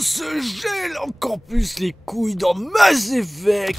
se gèle encore plus les couilles dans Mass Effect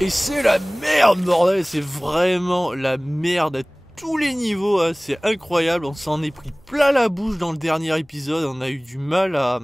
Et c'est la merde, bordel C'est vraiment la merde à tous les niveaux, hein. c'est incroyable, on s'en est pris plein la bouche dans le dernier épisode, on a eu du mal à...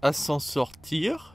à s'en sortir.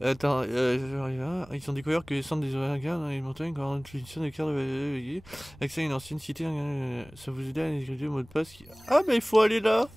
Attends, euh, ils ont découvert que les centres des ouragans dans les montagnes, quand l'utilisation des cartes de accès à une ancienne cité, euh, ça vous aide à inscrire le mot de passe. Qui... Ah, mais il faut aller là.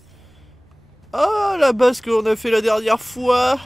Ah, la base qu'on a fait la dernière fois.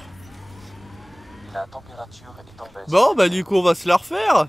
La température est en baisse. Bon, bah du coup, on va se la refaire.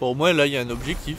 Bon, au moins, là, il y a un objectif.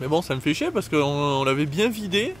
Mais bon, ça me fait chier parce qu'on on, l'avait bien vidé.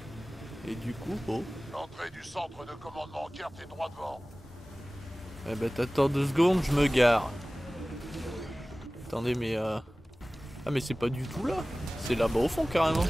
Et du coup, bon. L'entrée du centre de commandement est droit devant. Eh ben t'attends deux secondes, je me gare. Attendez, mais euh... Ah mais c'est pas du tout là. C'est là-bas au fond carrément.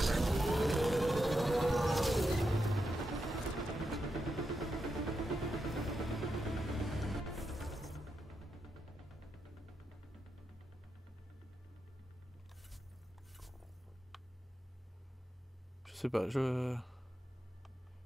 Sais pas, je...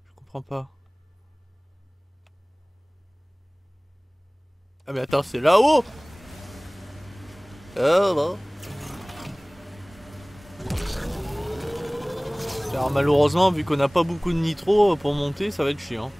Je comprends pas. Ah mais attends, c'est là-haut Ah là Alors malheureusement, vu qu'on n'a pas beaucoup de nitro pour monter, ça va être chiant.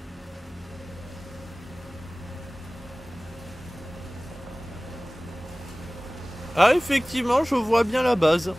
Ah effectivement, je vois bien la base.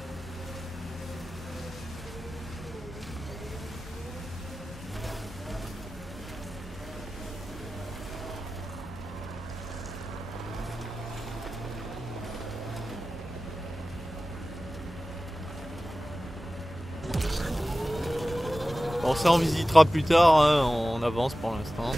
Ça on visitera plus tard, hein. on avance pour l'instant.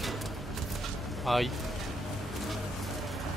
Aïe.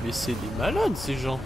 Mais c'est des malades ces gens.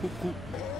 Coucou.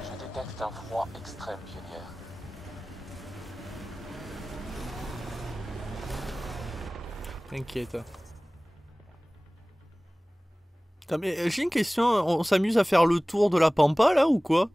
Je détecte un froid extrême, pionnière. T'inquiète. Putain, mais euh, j'ai une question, on s'amuse à faire le tour de la pampa là ou quoi?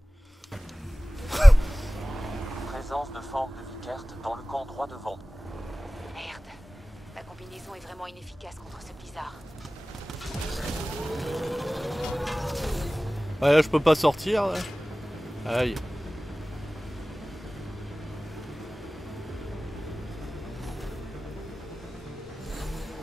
Présence de forme de Vikert dans le camp droit devant. Merde. La combinaison est vraiment inefficace contre ce blizzard. Ouais là je peux pas sortir là. Aïe.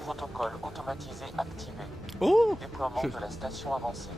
Protocole automatisé activé. Oh Déploiement de la station avancée.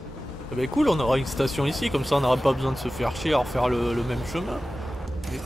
Eh ben cool, on aura une station ici, comme ça on n'aura pas besoin de se faire chier à refaire le, le même chemin.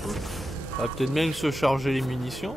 Cool. On va peut-être même se charger les munitions.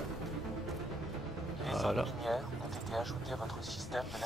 Les Voilà. zones minières ont été ajoutées à votre système de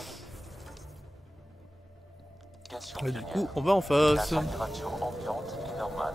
navigation. Et du coup, on va en La face. température ambiante est normale.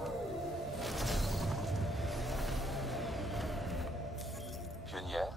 Pionnière,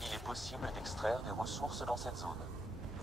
il est possible d'extraire des ressources dans cette zone.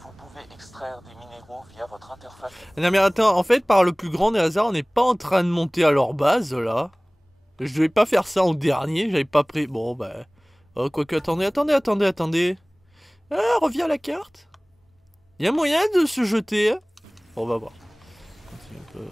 Vous pouvez extraire des minéraux via votre interface. Non mais attends, en fait, par le plus grand des hasards, on n'est pas en train de monter à leur base, là. Je devais pas faire ça en dernier, j'avais pas pris... Bon, bah... Oh, quoique, attendez, attendez, attendez, attendez. Ah, reviens à la carte. Y a moyen de se jeter, hein Bon, on va voir. Continue un peu.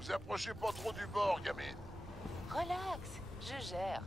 Vous approchez pas trop du bord, gamine. Relax, je gère.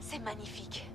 C'est magnifique.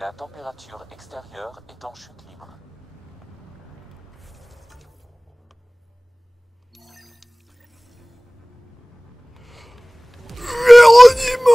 La température extérieure est en chute libre. Géronimo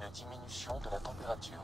Une diminution de la température.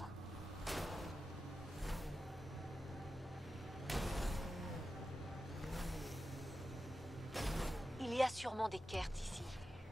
Il y a sûrement des Kert ici.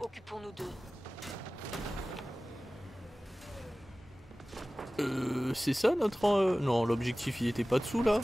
Occupons-nous d'eux. Euh, c'est ça notre... euh, Non, l'objectif, il était pas dessous, là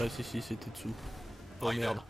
Ouais, si, si, c'était dessous. Oh, Ryder, merde.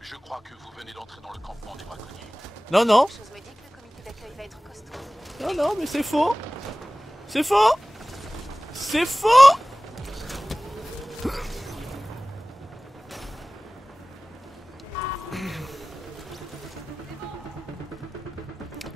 Je crois que vous venez d'entrer dans le campement des braconniers. Non, non Quelque chose me dit que le comité d'accueil va être costaud. Non, non, mais c'est faux C'est faux C'est faux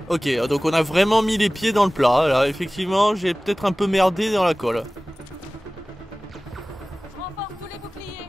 Ok, donc on a vraiment mis les pieds dans le plat. Là, effectivement, j'ai peut-être un peu merdé dans la colle. Renforce tous les boucliers.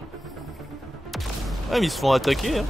Ah mais ils se font attaquer hein.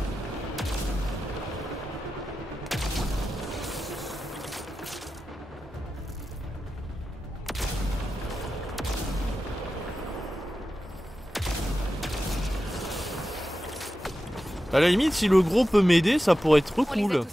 À la limite, si le gros peut m'aider, ça pourrait être On a cool.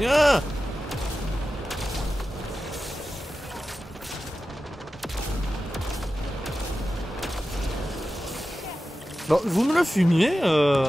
Bon, vous me le fumiez euh...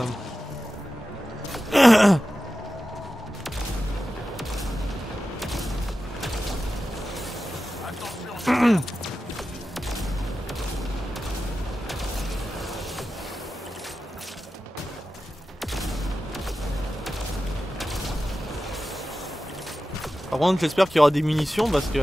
j'espère qu'il y aura des munitions parce que.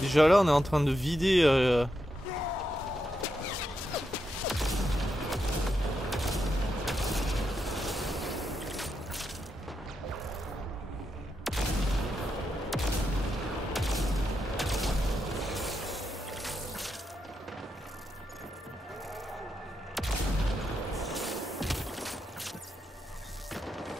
Déjà là, on est en train de vider. euh,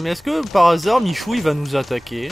Mais est-ce que par hasard Michou il va nous attaquer?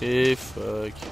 Et fuck.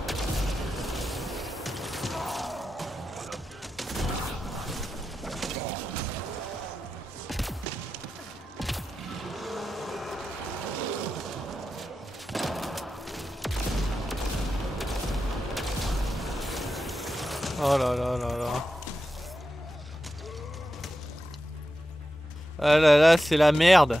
C'est la merde.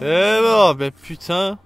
Eh bon, ben putain.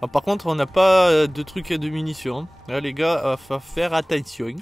Ah, par contre, on n'a pas euh, de trucs et de munitions. Là, les gars, euh, faut faire attention.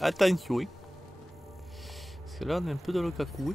Attention. Parce que là, on est un peu dans le cacou.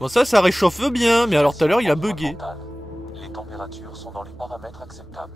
Bon, ça, ça réchauffe bien, mais alors tout à l'heure, il a bugué. Les températures sont dans les paramètres acceptables.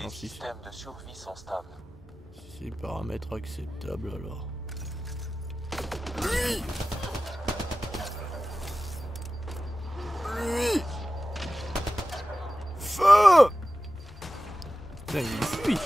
Les Ah, systèmes de survie sont stables. Si c'est paramètres acceptables alors. Lui Feu Putain, il fuit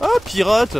Ah, pirate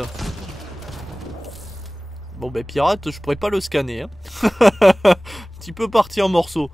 Bon, ben, pirate, je pourrais pas le scanner. Hein. Petit peu parti en morceaux.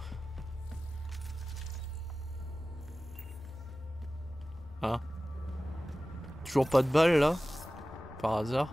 Toujours pas de balle là Par hasard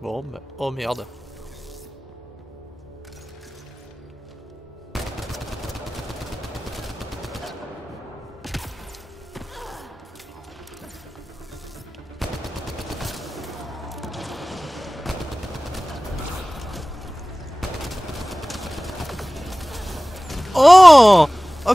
Bon, bah, oh merde.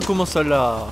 Ah comment ça là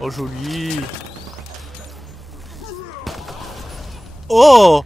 Oh joli Oh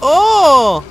Oh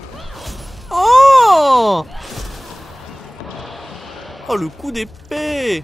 Oh Oh le coup d'épée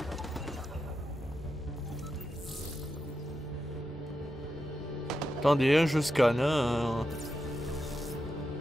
Attendez, hein, je scanne. Hein.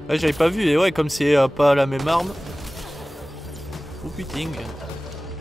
J'avais pas vu, et ouais, comme c'est euh, pas la même arme.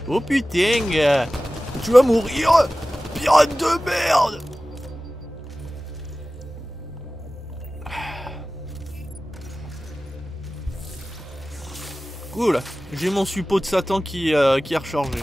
Oh putain. Tu vas mourir. Pirate de merde. Cool. J'ai mon suppôt de Satan qui, euh, qui a rechargé.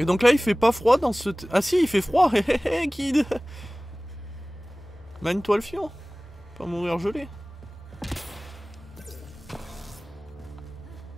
Et donc là, il fait pas froid dans ce... Ah si, il fait froid kid Mène-toi le fion Pas mourir gelé.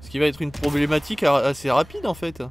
Est-ce qui va être une problématique assez rapide en fait.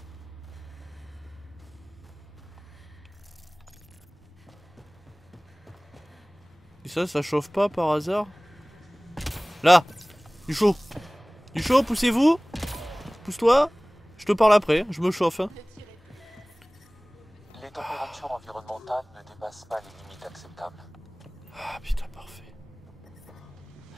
Et ça, ça chauffe pas par hasard Là Du chaud Du chaud, poussez-vous Pousse-toi Je te parle après, je me chauffe. hein.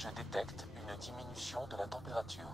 Je détecte une diminution de la température.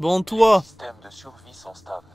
Bon, Les toi systèmes de survie sont stables.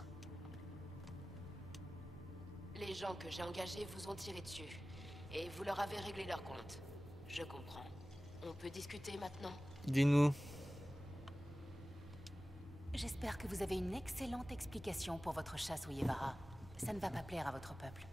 Les gens que j'ai engagés vous ont tiré dessus. Et vous leur avez réglé leur compte. Je comprends. On peut discuter maintenant Dis-nous. J'espère que vous avez une excellente explication pour votre chasse au Yevara. Ça ne va pas plaire à votre peuple.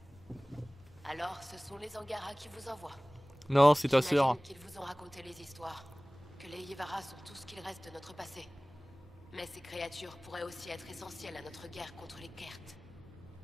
Alors, ce sont les Angara qui vous envoient. Non, c'est ta sœur. Qu'ils vous ont raconté les histoires. Que les Yevara sont tout ce qu'il reste de notre passé. Mais ces créatures pourraient aussi être essentielles à notre guerre contre les Kert.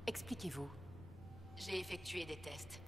Expliquez-vous. J'ai effectué des tests.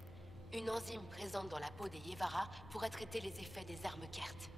Une enzyme présente dans la peau des Yevara pourrait traiter les effets des armes Kert.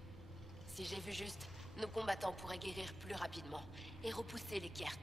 Si j'ai vu juste, nos combattants pourraient guérir plus rapidement et repousser les Kert.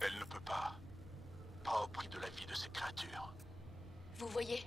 Elle ne peut pas. Pas au prix de la vie de ces créatures. Vous voyez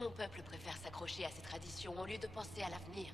Mon peuple préfère s'accrocher à ses traditions au lieu de penser à l'avenir.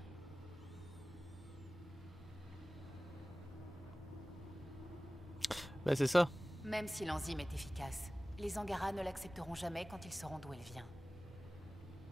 Bah c'est ça. Même si l'enzyme est efficace, les Angara ne l'accepteront jamais quand ils sauront d'où elle vient.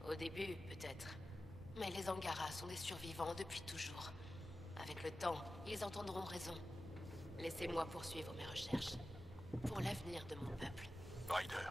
Au début, peut-être. Mais les Angara sont des survivants depuis toujours. Avec le temps, ils entendront raison. Laissez-moi poursuivre mes recherches. Pour l'avenir de mon peuple. Ryder,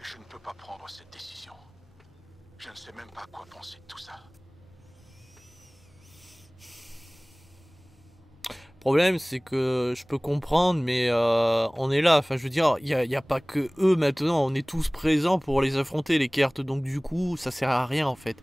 je ne peux pas prendre cette décision. Je ne sais même pas quoi penser de tout ça. Le problème, c'est que je peux comprendre, mais euh, on est là. Enfin, je veux dire, il n'y a, pas que eux maintenant. On est tous présents pour les affronter, les cartes. Donc, du coup, ça sert à rien en fait.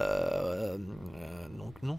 Euh, euh, donc, non.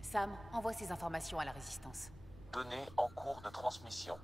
Sam, envoie ces informations à la Résistance. Données en cours de transmission.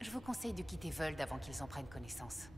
Je vous conseille de quitter Vold avant qu'ils en prennent connaissance.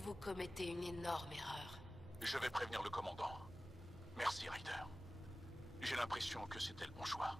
Vous commettez une énorme erreur. Je vais prévenir le commandant. Merci, Ryder. J'ai l'impression que c'était le bon choix.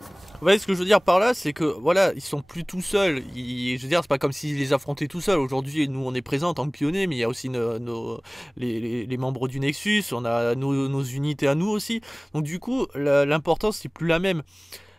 Vous voyez ce que je veux dire par là, c'est que voilà, ils sont plus tout seuls. Ils- je veux dire, c'est pas comme s'ils les affrontaient tout seuls. Aujourd'hui, nous, on est présents en tant que pionniers, mais il y a aussi nos, nos- les, les- les membres du Nexus, on a nos, nos unités à nous aussi. Donc du coup, l'importance c'est plus la même.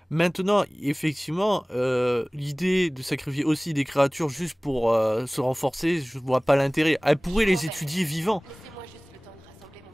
Maintenant, effectivement, euh, l'idée de sacrifier aussi des créatures juste pour euh, se renforcer, je vois pas l'intérêt. Elle pourrait les étudier vivants.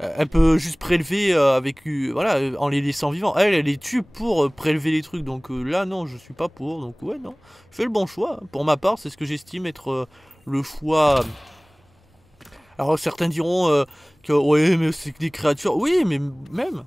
Euh, Elle peut juste prélever euh, avec euh, voilà en les laissant vivants. Elle, elle les tue pour prélever les trucs. Donc là, non, je suis pas pour. Donc ouais, non, je fais le bon choix. Pour ma part, c'est ce que j'estime être le choix. Alors certains diront que ouais, mais c'est que des créatures. Oui, mais même.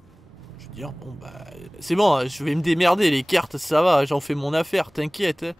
Je veux dire, bon bah, c'est bon. hein, Je vais me démerder. Les cartes, ça va. J'en fais mon affaire. T'inquiète. hein.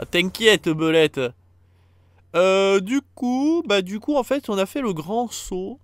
Ah, T'inquiète, belette. Du coup, bah du coup, en fait, on a fait le grand saut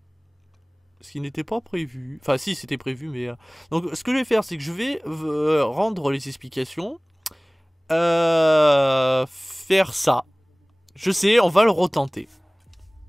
ce qui n'était pas prévu. Enfin, si, c'était prévu, mais... euh, Donc, ce que je vais faire, c'est que je vais euh, rendre les explications. Euh, faire ça. Je sais, on va le retenter.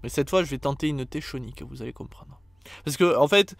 Mais cette fois, je vais tenter une téchonique, vous allez comprendre. Parce que, en fait,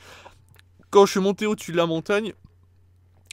quand je suis monté au-dessus de la montagne,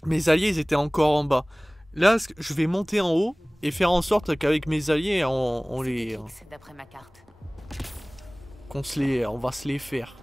mes alliés, ils étaient encore en bas. Là, je vais monter en haut et faire en sorte qu'avec mes alliés, on, on les... Carte. qu'on se les... On va se les faire.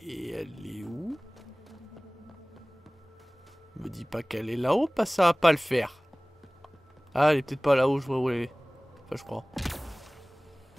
Et elle est où? Me dis pas qu'elle est là-haut, pas ça va pas le faire. Ah, elle est peut-être pas là-haut, je vois où elle est. Enfin, je crois.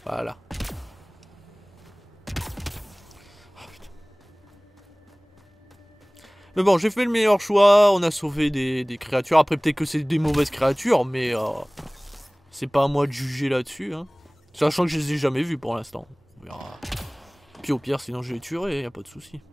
Voilà. Ah. Mais bon, j'ai fait le meilleur choix, on a sauvé des, des créatures. Après, peut-être que c'est des mauvaises créatures, mais euh, c'est pas à moi de juger là-dessus. Hein. Sachant que je les ai jamais vues pour l'instant. On verra. Puis au pire, sinon je les tuerai, y a pas de souci.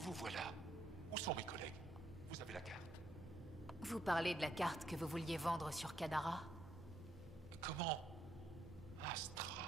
Vous voilà. Où sont mes collègues? Vous avez la carte Vous parlez de la carte que vous vouliez vendre sur Kadara? Comment? Astra.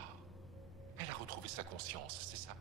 Elle a retrouvé sa conscience, c'est ça?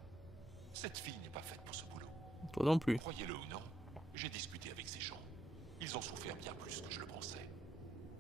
Cette fille n'est pas faite pour ce boulot. Toi non plus. Croyez-le ou non, j'ai discuté avec ces gens. Ils ont souffert bien plus que je le pensais.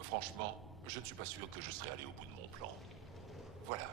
Franchement, je ne suis pas sûr que je serais allé au bout de mon plan. Voilà.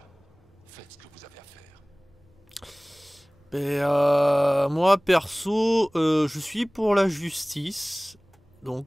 Faites ce que vous avez à faire. Et euh, moi, perso, euh, je suis pour la justice. Donc,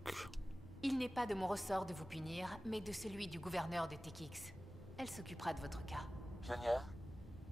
Il n'est pas de mon ressort de vous punir, mais de celui du gouverneur de Tekix. Elle s'occupera de votre cas. Pionnière,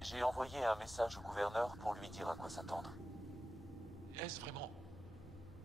j'ai envoyé un message au gouverneur pour lui dire à quoi s'attendre. Est-ce vraiment?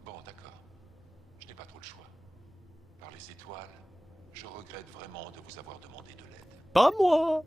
Bon, d'accord. Je n'ai pas trop le choix. Par les étoiles, je regrette vraiment de vous avoir demandé de l'aide. Pas moi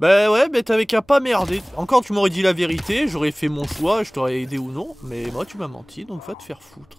Bah ouais, mais t'avais qu'à pas merder. Encore, tu m'aurais dit la vérité, j'aurais fait mon choix, je t'aurais aidé ou non. Mais moi, tu m'as menti, donc va te faire foutre.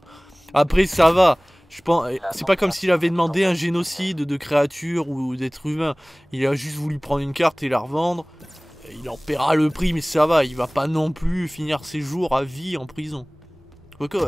Après, ça va. Je pense, c'est pas comme s'il avait demandé un génocide de créatures ou d'êtres humains. Il a juste voulu prendre une carte et la revendre. Il en paiera le prix, mais ça va. Il va pas non plus finir ses jours à vie en prison.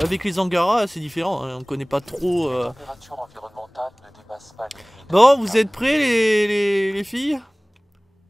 Avec les Angara, c'est différent. hein, On connaît pas trop. Euh. ne. Bon, vous êtes prêts, les, les, les filles?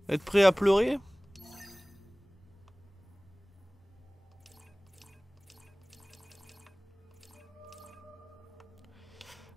Êtes prêts à pleurer?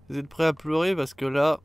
Vous êtes prêts à pleurer parce que là,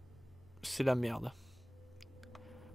c'est la merde.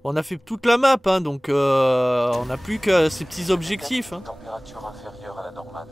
On a fait toute la map, hein, donc euh, on n'a plus que ces petits objectifs. hein. Température inférieure à la normale.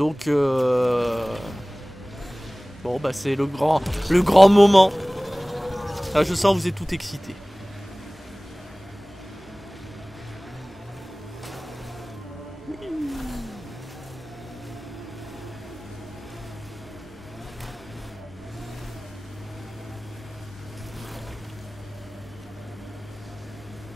Donc, euh... bon, bah c'est le grand, le grand moment. Ah, je sens que vous êtes tout excités.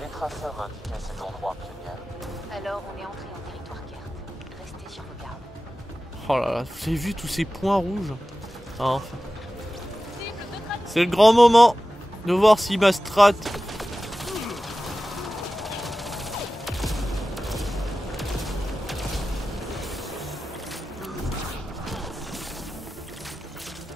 Les traceurs indiquaient cet endroit, pionnière. Alors, on est entré en territoire Kert. Restez sur vos gardes. Oh là là, vous avez vu tous ces points rouges enfin. C'est le grand moment de voir si ma strat...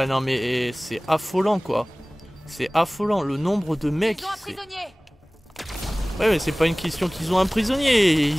Ouais, non mais eh, c'est affolant quoi. C'est affolant le nombre de mecs. Ouais, mais c'est pas une question qu'ils ont un prisonnier. Ils,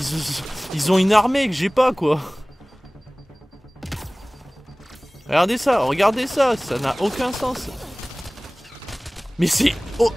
ils ont une armée que j'ai pas quoi. Regardez ça, regardez ça, ça n'a aucun sens. Mais c'est. oh,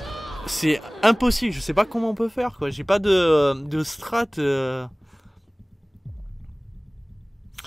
c'est impossible, je sais pas comment on peut faire quoi. J'ai pas de, de strat. euh.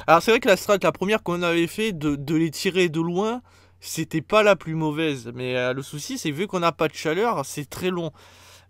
Alors c'est vrai que la strat, la première qu'on avait fait, de, de les tirer de loin, c'était pas la plus mauvaise. Mais euh, le souci, c'est vu qu'on n'a pas de chaleur, c'est très long.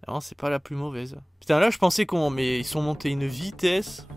Non, c'est pas la plus mauvaise. Putain, là, je pensais qu'on... Mais ils sont montés une vitesse.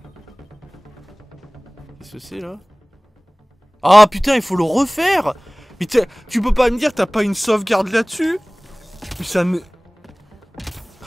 Qu'est-ce que c'est, là? Ah, putain, il faut le refaire Mais tu peux pas me dire t'as pas une sauvegarde là-dessus? Mais Ça ne...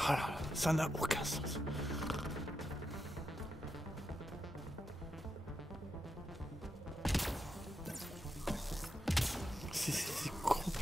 Ah là là, ça n'a aucun sens.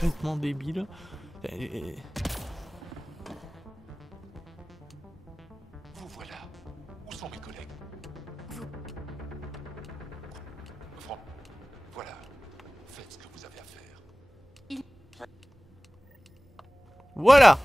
Complètement débile. Et- Vous voilà. Où sont mes collègues Fran- Voilà. Faites ce que vous avez à faire. Voilà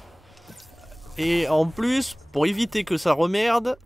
Et en plus, pour éviter que ça remerde,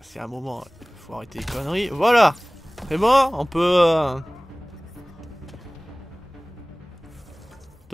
c'est un moment, il faut arrêter les conneries. Voilà C'est bon On peut...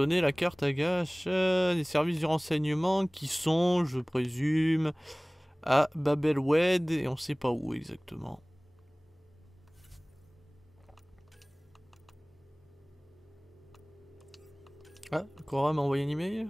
Donner la carte à gâche euh, des services du renseignement qui sont, je présume, à Babelwed et on sait pas où exactement. Ah, Cora m'a envoyé un email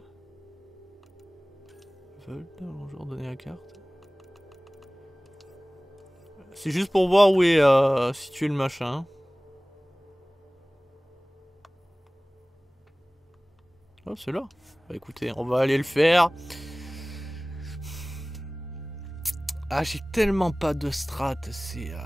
Volt, bonjour, donner la carte. C'est juste pour voir où est euh, situé le machin. Oh, c'est là. Bah écoutez, on va aller le faire. Ah, j'ai tellement pas de strat, c'est euh,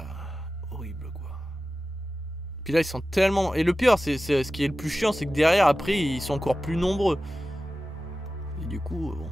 horrible quoi. Puis là, ils sont tellement. Et le pire, c'est c'est- ce qui est le plus chiant, c'est que derrière, après, ils sont encore plus nombreux. Et du coup, bon.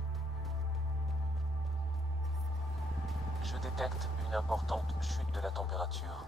Je détecte une importante chute de la température.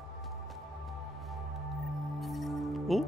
Oh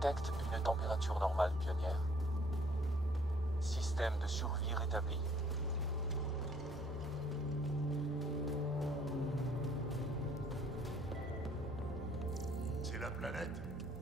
détecte une température normale, pionnière. Système système de survie rétabli. C'est la planète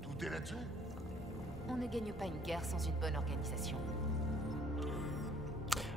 Tout est là-dessous On ne gagne pas une guerre sans une bonne organisation.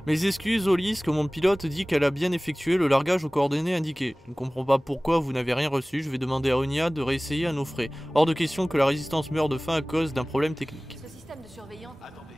Mes excuses, Olis, que mon pilote dit qu'elle a bien effectué le largage aux coordonnées indiquées. Je ne comprends pas pourquoi vous n'avez rien reçu. Je vais demander à Onia de réessayer à nos frais. Hors de question que la résistance meure de faim à cause d'un problème technique. Ce système de surveillance, Attendez,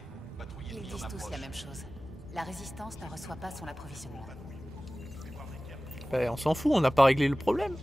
ils disent tous la même chose. La résistance ne reçoit pas son approvisionnement. Ben, on s'en fout, on n'a pas réglé le problème.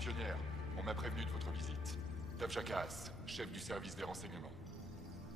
Pionnière, on m'a prévenu de votre visite. Tavjakas, chef du service des renseignements.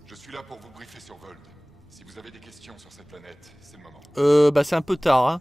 Je suis là pour vous briefer sur Vold. Si vous avez des questions sur cette planète, c'est le moment. Euh, bah c'est un peu tard, hein.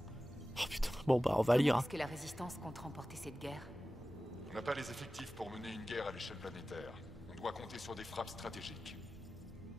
Oh putain, bon bah on va lire. Comment hein. est-ce que la résistance compte remporter cette guerre On n'a pas les effectifs pour mener une guerre à l'échelle planétaire. On doit compter sur des frappes stratégiques.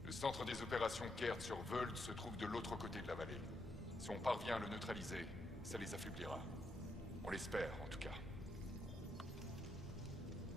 Le centre des opérations Kert sur Vold se trouve de l'autre côté de la vallée. Si on parvient à le neutraliser, ça les affaiblira. On l'espère, en tout cas.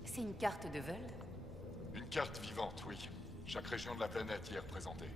C'est une carte de Vold Une carte vivante, oui. Chaque région de la planète y est représentée.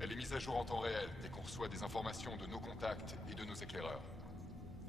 Elle est mise à jour en temps réel dès qu'on reçoit des informations de nos contacts et de nos éclaireurs.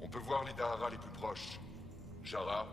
On peut voir les Dahara les plus proches. Jara,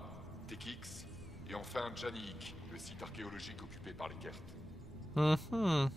Tekix, et enfin Janik, le site archéologique occupé par les Kert. Mhm.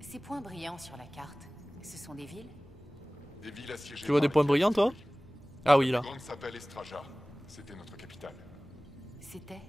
Ces points brillants sur la carte, ce sont des villes? Des villes assiégées Tu vois des points brillants, toi? Ah oui, La là. plus grande s'appelle Estraja. C'était notre capitale. C'était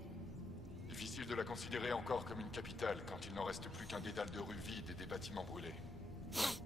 Difficile de la considérer encore comme une capitale quand il n'en reste plus qu'un dédale de rues vides et des bâtiments brûlés.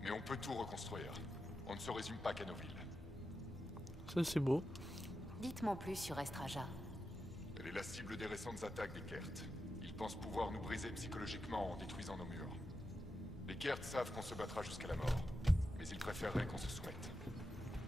Mais on peut tout reconstruire. On ne se résume pas qu'à nos villes. Ça c'est beau. Dites-moi plus sur Estraja. Elle est la cible des récentes attaques des Kert. Ils pensent pouvoir nous briser psychologiquement en détruisant nos murs. Les Kert savent qu'on se battra jusqu'à la mort, mais ils préféreraient qu'on se soumette.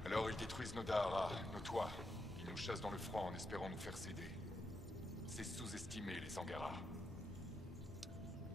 Alors ils détruisent nos Dahara, nos toits. Ils nous chassent dans le froid en espérant nous faire céder. C'est sous-estimer les Angara.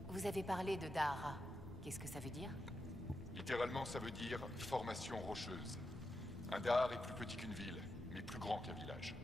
Vous avez parlé de Dahara. Qu'est-ce que ça veut dire? Littéralement, ça veut dire formation rocheuse. Un Dahar est plus petit qu'une ville, mais plus grand qu'un village.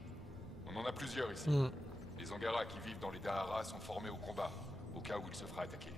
On en a plusieurs ici. Mm. Les Angara qui vivent dans les Daharas sont formés au combat, au cas où il se fera attaquer.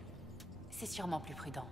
C'est sûrement plus prudent.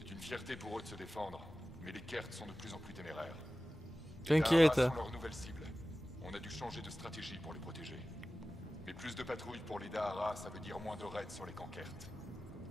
C'est une fierté pour eux de se défendre, mais les Kert sont de plus en plus téméraires. T'inquiète. Daharas sont leur nouvelle cible. On a dû changer de stratégie pour les protéger. Mais plus de patrouilles pour les Daharas, ça veut dire moins de raids sur les Kert.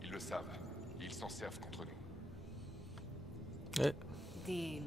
Ils le savent, et ils s'en servent contre nous. Ouais. Des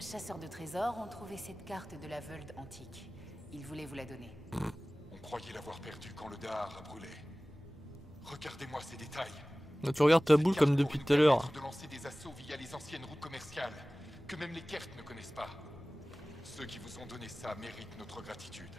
chasseurs de trésors ont trouvé cette carte de la Vold antique. Ils voulaient vous la donner. On croyait l'avoir perdue quand le Dahar a brûlé. Regardez-moi ces détails. Là, tu regardes ta boule comme depuis tout à l'heure. de lancer des assauts via les anciennes routes commerciales, que même les Kert ne connaissent pas. Ceux qui vous ont donné ça méritent notre gratitude.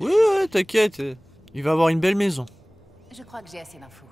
Oui, ouais, t'inquiète. Il va avoir une belle maison. Je crois que j'ai assez d'infos.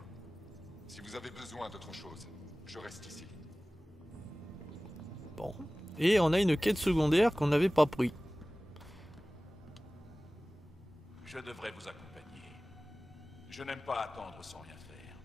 Si vous avez besoin d'autre chose, je reste ici. Bon. Et on a une quête secondaire qu'on n'avait pas pris. Je devrais vous accompagner. Je n'aime pas attendre sans rien faire.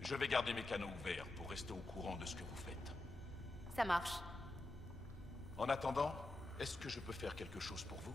Je vais garder mes canaux ouverts pour rester au courant de ce que vous faites. Ça marche. En attendant, est-ce que je peux faire quelque chose pour vous?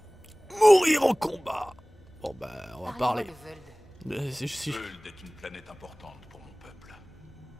Mourir au combat Bon bah, on va parler. Euh, c'est- si- Veuld est une planète importante pour mon peuple.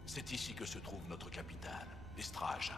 C'est ici que se trouve notre capitale, Estraja.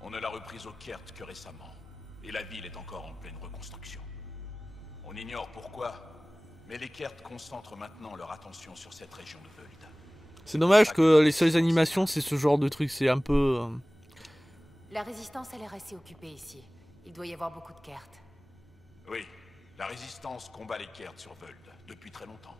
On ne l'a reprise au Kert que récemment, et la ville est encore en pleine reconstruction. On ignore pourquoi, mais les Kert concentrent maintenant leur attention sur cette région de Veuld. C'est dommage que les seules animations, c'est ce genre de truc. C'est un peu... euh, La résistance a l'air assez occupée ici. Il doit y avoir beaucoup de cartes. Oui, la résistance combat les Kert sur Vold depuis très longtemps.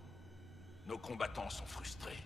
Nos combattants sont frustrés.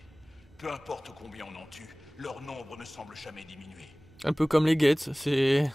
Peu importe combien on en tue, leur nombre ne semble jamais diminuer. Un peu comme les Gates, c'est...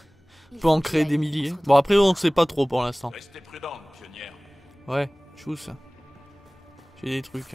Peut en créer des milliers. Bon après on sait pas trop pour l'instant. Restez prudente, pionnière. Ouais, chousse. J'ai des trucs.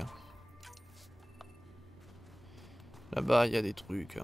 Là-bas, il y a des trucs.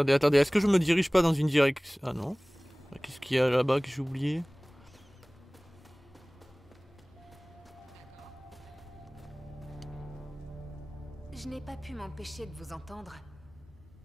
Attendez, attendez, est-ce que je me dirige pas dans une direction? Ah non. Qu'est-ce qu'il y a là-bas que j'ai oublié? Je n'ai pas pu m'empêcher de vous entendre.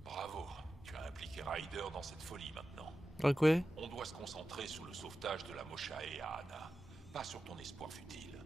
Bravo, tu as impliqué Ryder dans cette folie maintenant. Ah quoi? On doit se concentrer sur le sauvetage de la Moshae à Anna, pas sur ton espoir futile.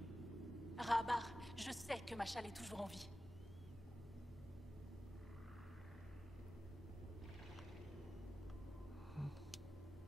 Rabar, je sais que Machal est toujours en vie.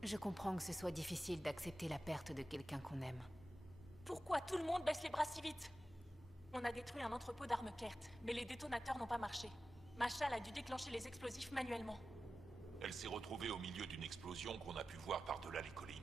Je comprends que ce soit difficile d'accepter la perte de quelqu'un qu'on aime. Pourquoi tout le monde baisse les bras si vite? On a détruit un entrepôt d'armes Kert, mais les détonateurs n'ont pas marché. Machal a dû déclencher les explosifs manuellement. Elle s'est retrouvée au milieu d'une explosion qu'on a pu voir par-delà les collines.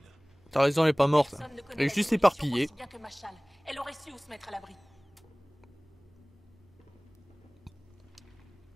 T'as raison, elle est pas morte. Elle est juste éparpillée. aussi bien que Machal. Elle aurait su où se mettre à l'abri.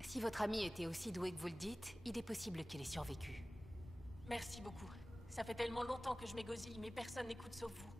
Si votre ami était aussi doué que vous le dites, il est possible qu'il ait survécu. Merci beaucoup. Ça fait tellement longtemps que je m'égosille, mais personne n'écoute sauf vous.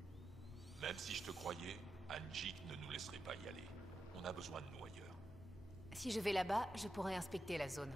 Même si je te croyais, Anjik ne nous laisserait pas y aller. On a besoin de nous ailleurs. Si je vais là-bas, je pourrai inspecter la zone.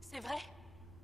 C'est vrai?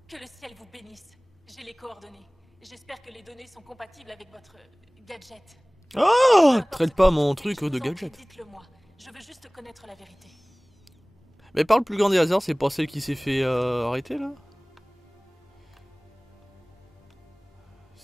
Que le ciel vous bénisse. J'ai les coordonnées. J'espère que les données sont compatibles avec votre gadget. Oh Traite pas mon truc de gadget. Dites-le moi. Je veux juste connaître la vérité. Mais par le plus grand des hasards, c'est pas celle qui s'est fait euh, arrêter là?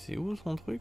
C'est où son truc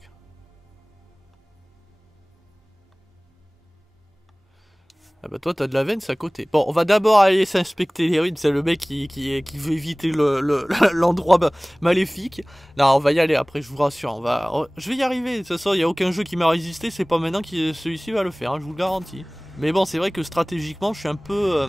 Ah bah toi t'as de la veine, c'est à côté. Bon, on va d'abord aller s'inspecter les ruines, c'est le mec qui, qui, veut éviter le- le- l'endroit ma- maléfique. Non, on va y aller après, je vous rassure. On va, je vais y arriver, de toute façon il n'y a aucun jeu qui m'a résisté, c'est pas maintenant que celui-ci va le faire, hein, je vous le garantis. Mais bon, c'est vrai que stratégiquement, je suis un peu... euh,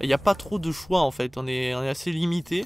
il n'y a pas trop de choix en fait, on est assez limité.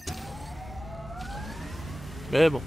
Mais bon.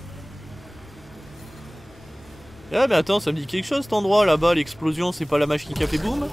Ah mais attends, ça me dit quelque chose cet endroit là-bas, l'explosion, c'est pas la machine qui a fait boum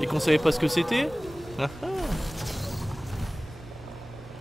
Et qu'on savait pas ce que c'était ah, ah.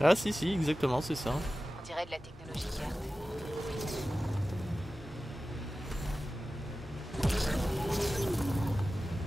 ah si si, exactement, c'est ça. On dirait de la technologie.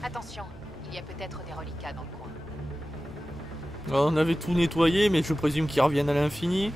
Attention, il y a peut-être des reliquats dans le coin. Alors, on avait tout nettoyé, mais je présume qu'ils reviennent à l'infini.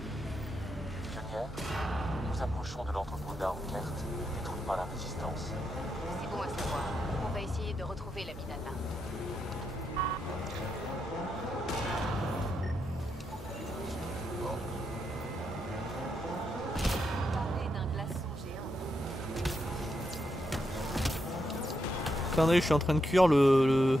Attendez, je suis en train de cuire le... le-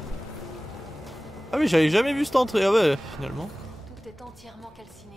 Ah mais j'avais jamais vu cette entrée, ah ouais, finalement. Tout est entièrement calciné.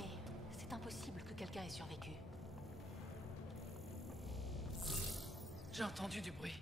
C'est impossible que quelqu'un ait survécu. J'ai entendu du bruit.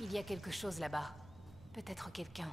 Il y a quelque chose là-bas. Peut-être quelqu'un.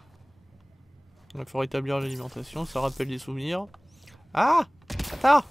Il faut rétablir l'alimentation, ça rappelle des souvenirs. Ah Attends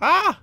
Ah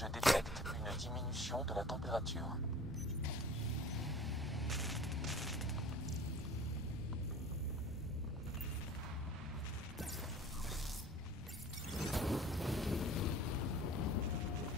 Je détecte une diminution de la température.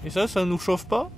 Et ça, ça nous chauffe pas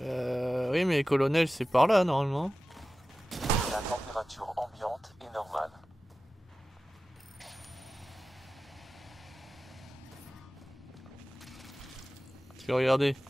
Euh, oui, mais colonel, c'est par là normalement. La température ambiante est normale.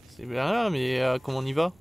C'est bien là, mais euh, comment on y va?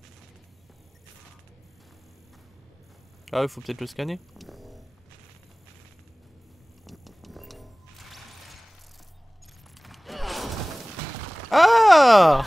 Ah, il faut peut-être le scanner. Ah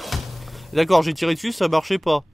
D'accord, j'ai tiré dessus, ça marchait pas.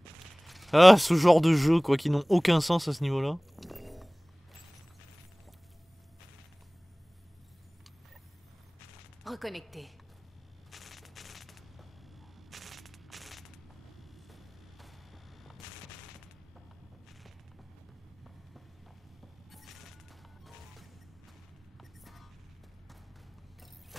Ah, ce genre de jeu, quoi, qui n'ont aucun sens à ce niveau-là. Reconnecté.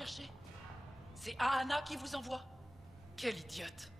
Chercher C'est Ahana qui vous envoie Quelle idiote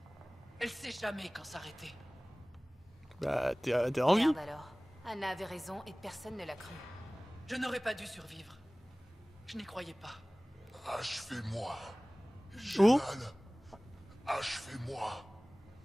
Elle sait jamais quand s'arrêter. Bah, t'es en vie Merde alors. Anna avait raison et personne ne l'a cru. Je n'aurais pas dû survivre. Je n'y croyais pas. Achevez-moi. Oh. Achevez-moi.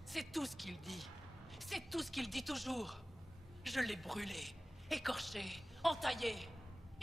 C'est tout ce qu'il dit. C'est tout ce qu'il dit toujours. Je l'ai brûlé, écorché, entaillé.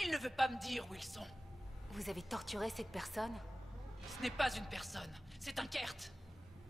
Il ne veut pas me dire où ils sont. Vous avez torturé cette personne Ce n'est pas une personne, c'est un Kert.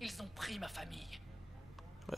Ils ont pris ma famille.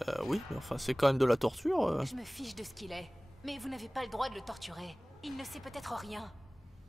Euh, oui, mais enfin, c'est quand même de la torture. euh. Je me fiche de ce qu'il est. Mais vous n'avez pas le droit de le torturer. Il ne sait peut-être rien.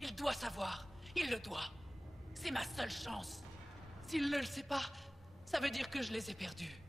Il doit savoir. Il le doit. C'est ma seule chance. S'il ne le sait pas, ça veut dire que je les ai perdus.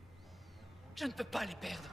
Je ne peux pas les perdre.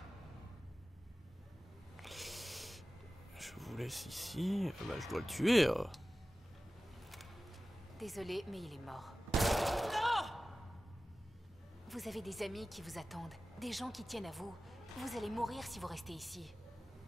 Je vous laisse ici. Euh, Bah, je dois le tuer. euh. Désolé, mais il est mort. Vous avez des amis qui vous attendent. Des gens qui tiennent à vous. Vous allez mourir si vous restez ici.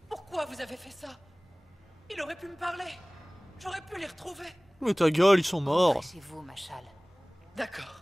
Pourquoi vous avez fait ça? Il aurait pu me parler. J'aurais pu les retrouver. Mais ta gueule, ils sont morts. Chez vous, Machal. D'accord.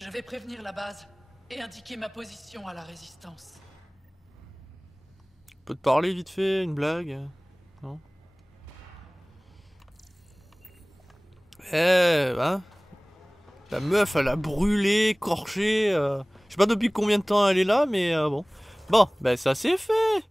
Je vais prévenir la base et indiquer ma position à la résistance. Je peux te parler vite fait, une blague Non? Eh, hein La meuf, elle a brûlé, écorché. euh, Je sais pas depuis combien de temps elle est là, mais euh, bon. Bon, ben ça c'est fait.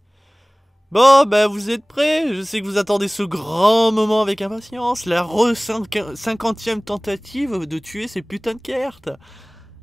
Bon, ben vous êtes prêts? Je sais que vous attendez ce grand moment avec impatience. La 50e tentative de tuer ces putains de cartes.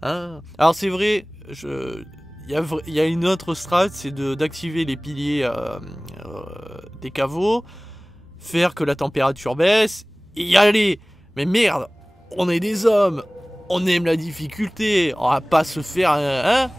Hein Alors c'est vrai, je... Il y, a, une autre strat, c'est d'activer les piliers euh, des caveaux, faire que la température baisse, et y aller. Mais merde, on est des hommes, on aime la difficulté, on va pas se faire un... Hein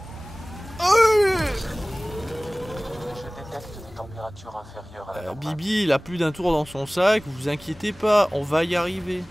Euh. Bibi, il a plus d'un tour dans son sac, vous inquiétez pas, on va y arriver.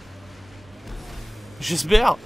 J'espère.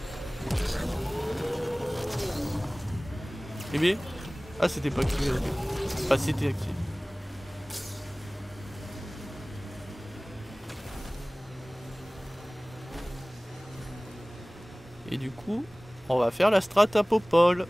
Eh bien Ah, c'était pas activé. ok. Enfin, c'était activé. Et du coup, on va faire la strat à Popol.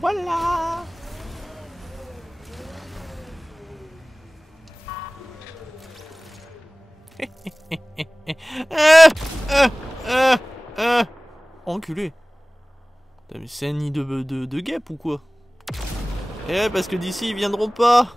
Voilà Enculé. C'est un nid de, de, de guêpes ou quoi? Eh, parce que d'ici, ils viendront pas.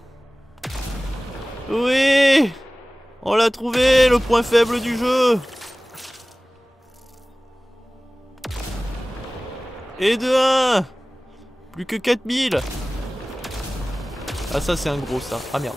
Oui On l'a trouvé, le point faible du jeu Et de 1 Plus que 4000 Ah ça c'est un gros ça. Ah merde.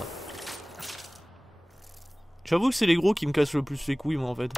J'avoue que c'est les gros qui me cassent le plus les couilles moi en fait.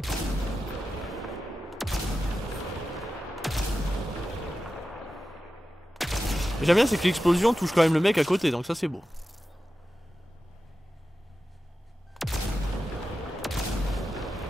J'aime bien c'est que l'explosion touche quand même le mec à côté donc ça c'est beau.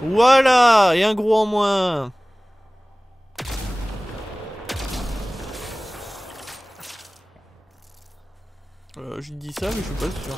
Voilà Et un gros en moins Euh, j'ai dit ça mais je suis pas sûr.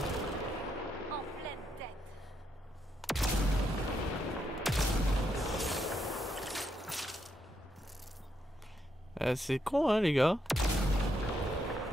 Euh, c'est con, hein, les gars.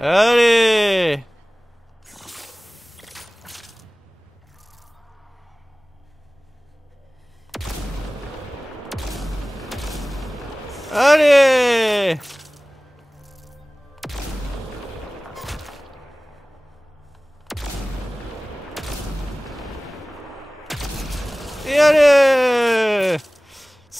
Allez Allez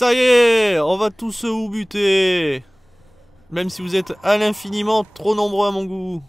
Ça y est, on va tous se buter même si vous êtes à l'infiniment trop nombreux à mon goût.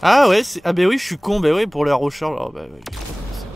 Ah ouais, ah bah oui, je suis con, bah oui, pour la recharge. Oh, bah, ouais, j'ai pas pensé.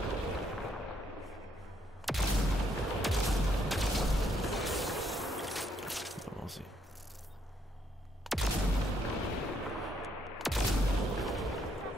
J'ai pas pensé.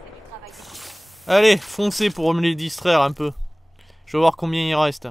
C'est du travail d'équipe. Allez, foncez pour me les distraire un peu. Je vais voir combien il reste.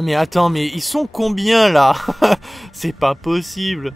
Putain, mais attends, mais ils sont combien là C'est pas possible.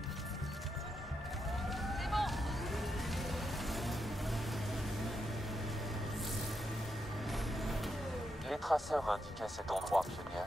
Les traceurs indiquaient cet endroit, pionnière.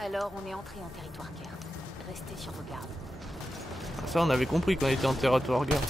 Alors on est entré en territoire Kert. Restez sur vos gardes. Ça, on avait compris qu'on était en territoire guerre.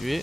Tiens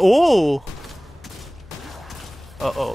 Oh. Oh oh.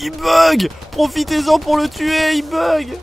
Il bug. Profitez-en pour le tuer, il bug.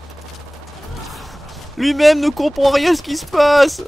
Lui-même ne comprend rien ce qui se passe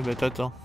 Ouais bah t'attends.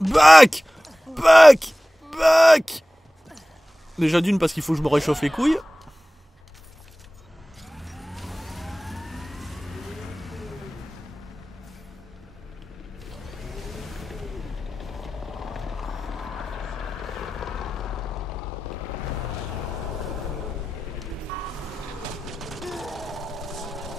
Back Back Back Déjà d'une parce qu'il faut que je me réchauffe les couilles.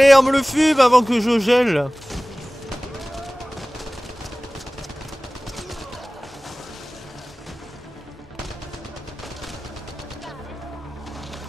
Allez, on me le fume avant que je gèle.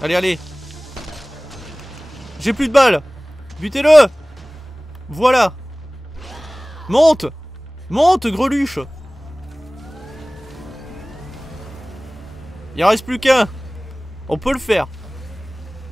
Allez, allez. J'ai plus de balles. Butez-le. Voilà. Monte. Monte, greluche. Il en reste plus qu'un. On peut le faire.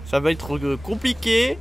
Ça va être euh, compliqué.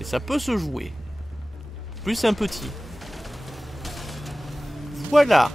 Et ça peut se jouer. Plus un petit. Voilà.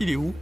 Il est où?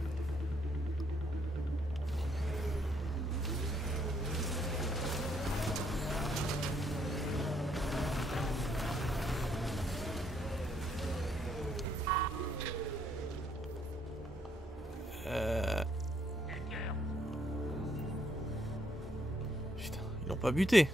Pas buté.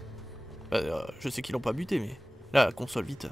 Bah, euh, je sais qu'ils l'ont pas buté, mais... Là, la console, vite.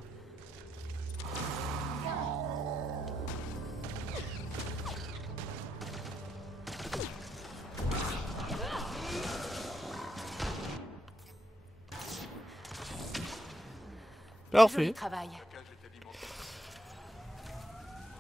Parfait.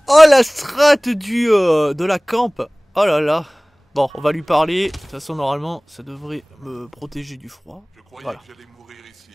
Oh la strat du euh, de la camp. Oh là là. Bon, on va lui parler. De toute façon, normalement, ça devrait me protéger du froid. Je croyais Voilà. que j'allais mourir ici.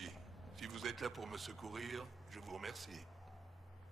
Si vous êtes là pour me secourir, je vous remercie.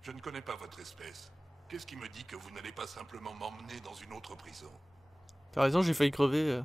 Je ne connais pas votre espèce. Qu'est-ce qui me dit que vous n'allez pas simplement m'emmener dans une autre prison? T'as raison, j'ai failli crever. euh.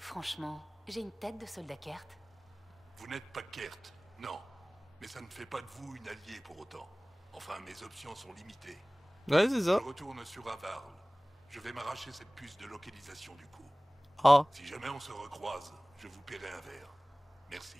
Franchement, j'ai une tête de soldat Kert. Vous n'êtes pas Kert, non. Mais ça ne fait pas de vous une alliée pour autant. Enfin, mes options sont limitées. Ouais, c'est ça. Je retourne sur Avarl. Je vais m'arracher cette puce de localisation du coup. Ah. Si jamais on se recroise, je vous paierai un verre. Merci.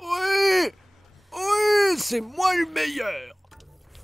Oui Oui, c'est moi le meilleur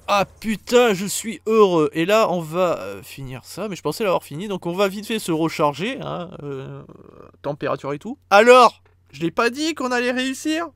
Ah putain, je suis heureux. Et là, on va euh, finir ça, mais je pensais l'avoir fini, donc on va vite fait se recharger, hein, euh, température et tout. Alors, je l'ai pas dit qu'on allait réussir?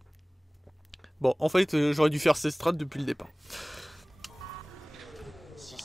Bon, en fait, euh, j'aurais dû faire ces strats depuis le départ.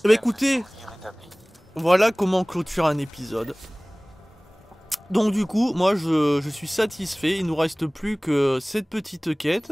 Ben, écoutez. Voilà comment clôture un épisode. Donc du coup, moi je, je suis satisfait. Il nous reste plus que cette petite quête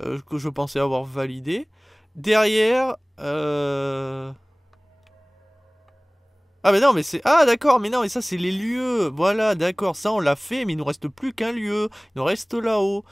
euh, que je pensais avoir validée. Derrière, euh... Ah mais non mais c'est ah d'accord mais non mais ça c'est les lieux voilà d'accord ça on l'a fait mais il nous reste plus qu'un lieu il nous reste là-haut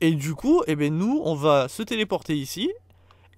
et du coup eh ben nous on va se téléporter ici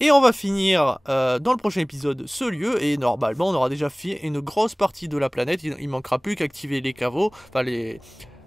et on va finir euh, dans le prochain épisode ce lieu. Et normalement on aura déjà fait une grosse partie de la planète. Il, il manquera plus qu'activer les caveaux enfin les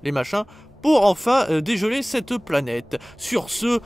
les machins pour enfin euh, dégeler cette planète. Sur ce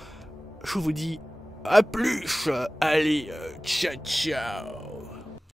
je vous dis à plus. Allez euh, ciao ciao